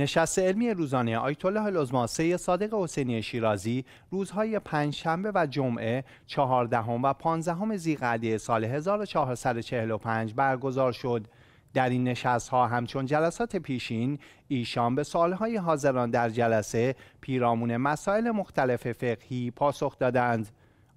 نشست علمی روزانه آیت الله العظما صادق حسینی شیرازی روزهای پنجشنبه و جمعه چهاردهم و پانزدهم ذیقعده سال 1445 برگزار شد. در این نشست ها همچون جلسات پیشین ایشان به سالهای حاضران در جلسه پیرامون مسائل مختلف فقهی پاسخ دادند.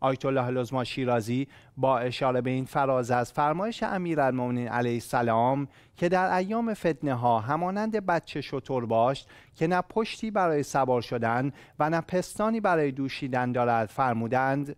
آیت الله العظما شیرازی با اشاره به این فراز از فرمایش امیرالمومنین علیه السلام که در ایام فتنه ها همانند بچه شطور باش که نه پشتی برای سوار شدن و نه پستانی برای دوشیدن دارد فرمودند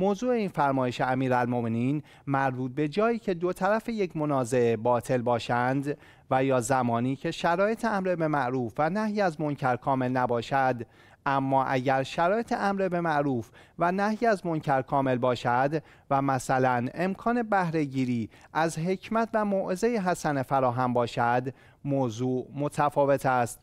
موضوع این فرمایش امیرالمومنین مربوط به جایی که دو طرف یک منازعه باطل باشند و یا زمانی که شرایط امر به معروف و نهی از منکر کامل نباشد. اما اگر شرایط امر به معروف و نهی از منکر کامل باشد و مثلا امکان بهرهگیری از حکمت و موعظه حسن فراهم باشد موضوع متفاوت است.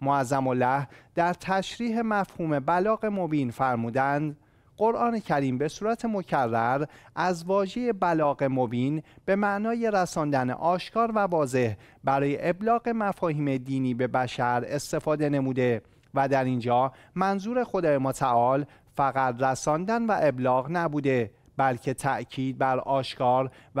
معظم الله در تشریح مفهوم بلاغ مبین فرمودند قرآن کریم به صورت مکرر از واژه بلاغ مبین به معنای رساندن آشکار و واضح برای ابلاغ مفاهیم دینی به بشر استفاده نموده و در اینجا منظور خدای متعال فقط رساندن و ابلاغ نبوده بلکه تأکید بر آشکار و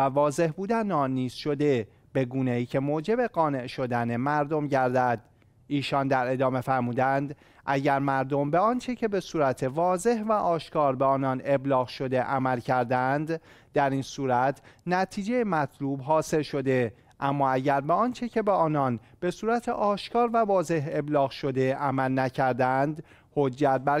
واضح بودن آن نیز شده به گونه ای که موجب قانع شدن مردم گردد. ایشان در ادامه فرمودند اگر مردم به آنچه که به صورت واضح و آشکار به آنان ابلاغ شده عمل کردند در این صورت نتیجه مطلوب حاصل شده. اما اگر به آنچه که به آنان به صورت آشکار و واضح ابلاغ شده عمل نکردند حجت بر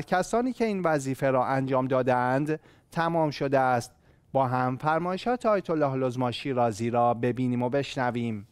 کسانی که این وظیفه را انجام دادند تمام شده است. با هم فرمایشات آیت الله العظما شیرازی را ببینیم و بشنویم.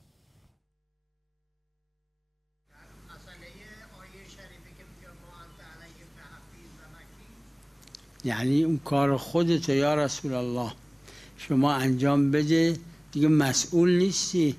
یعنی اون کار خودت یا رسول الله شما انجام بده. دیگه مسئول نیستی.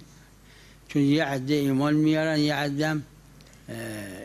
چون یه عده ایمان میارن یه عده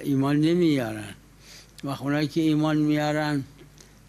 ایمان نمیارن. و خونایی که ایمان میارن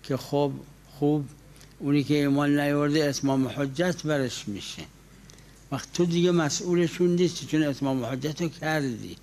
که خوب خوب اونی که ایمان نیورده اتمام حجت برش میشه. وقت تو دیگه مسئولشون نیستی چون اتمام حجت رو کردی.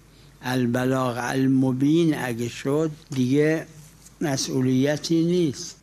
البلاغ المبین اگه شد دیگه مسئولیتی نیست.